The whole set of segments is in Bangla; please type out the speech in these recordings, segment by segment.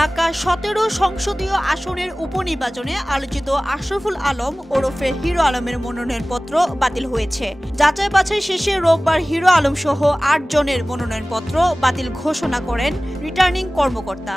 ঢাকা সতেরো সংসদীয় আসনের উপনির্বাচনে আলোচিত আশরাফুল আলম ওরফে হিরো আলমের মনোনয়নপত্র বাতিল হয়েছে। যাচাই বাছাই শেষে রোববার হিরো আলম সহ আট জনের মনোনয়নপত্র বাতিল ঘোষণা করেন রিটার্নিং কর্মকর্তা।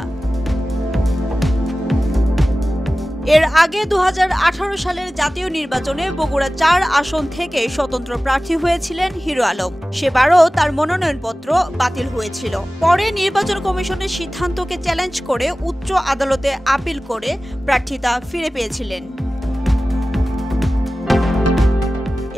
এর আগে দু হাজার আঠারো সালের জাতীয় নির্বাচনে বগুড়া চার আসন থেকে স্বতন্ত্র প্রার্থী হয়েছিলেন হিরো আলম। সেবারও তার মনোনয়নপত্র বাতিল হয়েছিল। পরে নির্বাচন কমিশনের সিদ্ধান্তকে চ্যালেঞ্জ করে উচ্চ আদালতে আপিল করে প্রার্থিতা ফিরে পেয়েছিলেন।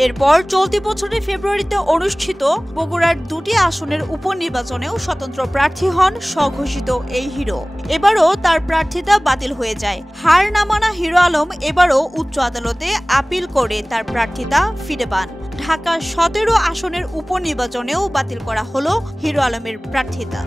এরপর চলতি বছরের ফেব্রুয়ারিতে অনুষ্ঠিত বগুড়ার দুটি আসনের উপনির্বাচনেও স্বতন্ত্র প্রার্থী হন স্বঘোষিত এই হিরো। এবারও তার প্রার্থিতা বাতিল হয়ে যায়। হার নামানা হিরো আলম এবারও উচ্চ আদালতে আপিল করে তার প্রার্থিতা ফিরে পান। ঢাকা সতেরো আসনের উপনির্বাচনেও বাতিল করা হলো হিরো আলমের প্রার্থিতা।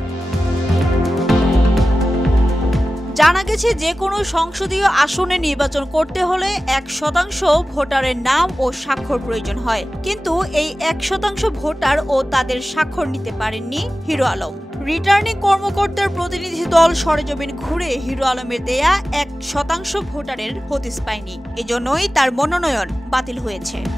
জানা গেছে যে কোনো সংসদীয় আসনে নির্বাচন করতে হলে এক শতাংশ ভোটারের নাম ও স্বাক্ষর প্রয়োজন হয়। কিন্তু এই এক শতাংশ ভোটার ও তাদের স্বাক্ষর নিতে পারেননি হিরো আলম। রিটার্নিং কর্মকর্তার প্রতিনিধি দল সরেজমিন ঘুরে হিরো আলমের দেয়া এক শতাংশ ভোটারের হদিস পায়নি। এজন্যই তার মনোনয়ন বাতিল হয়েছে।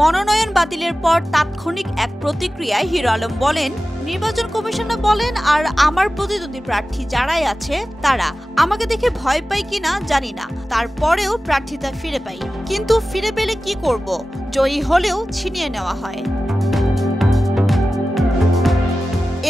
মনোনয়ন বাতিলের পর তাৎক্ষণিক এক প্রতিক্রিয়ায় হিরো আলম বলেন, নির্বাচন কমিশনে বলেন, আর আমার প্রতিদ্বন্দ্বী প্রার্থী যারাই আছে, তারা আমাকে দেখে ভয় পাই কিনা জানি না। তারপরেও প্রার্থীতা ফিরে পাই। কিন্তু ফিরে পেলে কি করব? জয়ী হলেও ছিনিয়ে নেওয়া হয়।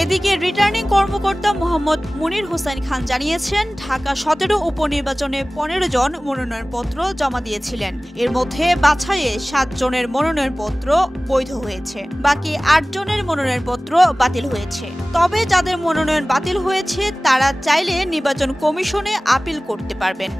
এদিকে রিটার্নিং কর্মকর্তা মোহাম্মদ মুনির হোসেন খান জানিয়েছেন, ঢাকা সতেরো উপনির্বাচনে পনেরো জন মনোনয়নপত্র জমা দিয়েছিলেন। এর মধ্যে বাছাইয়ে সাত জনের মনোনয়নপত্র বৈধ হয়েছে। বাকি আট জনের মনোনয়নপত্র বাতিল হয়েছে। তবে যাদের মনোনয়ন বাতিল হয়েছে, তারা চাইলে নির্বাচন কমিশনে আপিল করতে পারবেন।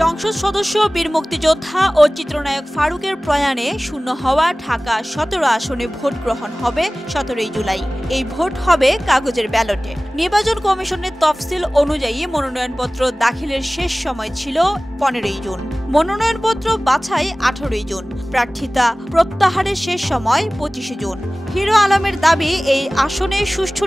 সংসদ সদস্য, বীর মুক্তিযোদ্ধা ও চিত্রনায়ক ফারুকের প্রয়াণে শূন্য হওয়া ঢাকা সতেরো আসনে ভোট গ্রহণ হবে সতেরোই জুলাই। এই ভোট হবে কাগজের ব্যালটে। নির্বাচন কমিশনের তফসিল অনুযায়ী মনোনয়নপত্র দাখিলের শেষ সময় ছিল পনেরোই জুন। মনোনয়নপত্র বাছাই আঠারোই জুন। প্রার্থিতা প্রত্যাহারের শেষ সময় পঁচিশে জুন। হিরো আলমের দাবি, এই আসনে সুষ্ঠু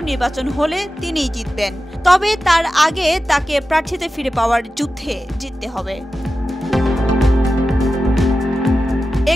নির্বাচন হলে তিনিই জিতবেন। তবে তার আগে তাকে প্রার্থীতে ফিরে পাওয়ার যুদ্ধে জিততে হবে।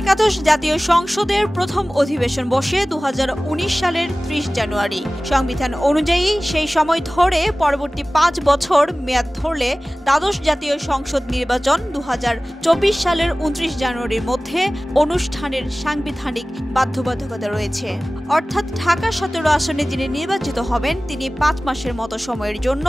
একাদশ জাতীয় সংসদের প্রথম অধিবেশন বসে দু হাজার উনিশ সালের ত্রিশ জানুয়ারি। সংবিধান অনুযায়ী সেই সময় ধরে পরবর্তী পাঁচ বছর মেয়াদ ধরলে দ্বাদশ জাতীয় সংসদ নির্বাচন দু হাজার চব্বিশ সালের উনত্রিশ জানুয়ারির মধ্যে অনুষ্ঠানের সাংবিধানিক বাধ্যবাধকতা রয়েছে। অর্থাৎ ঢাকা সতেরো আসনে যিনি নির্বাচিত হবেন, তিনি পাঁচ মাসের মতো সময়ের জন্য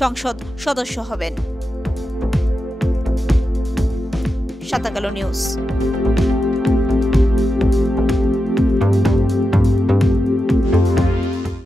সংসদ সদস্য হবেন। ಶತಕಲು ನ್ಯೂಸ್